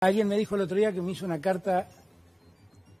Alguien me dijo el otro día que me hizo una carta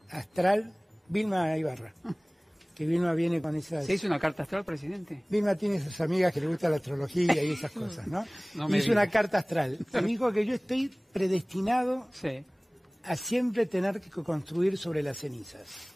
astral, Vilma Ibarra, que Vilma viene con esas... ¿Se hizo una carta astral, presidente? Vilma tiene esas amigas que le gusta la astrología y esas cosas, ¿no? No me hizo una carta astral. Me dijo que yo estoy predestinado a siempre tener que construir sobre las cenizas.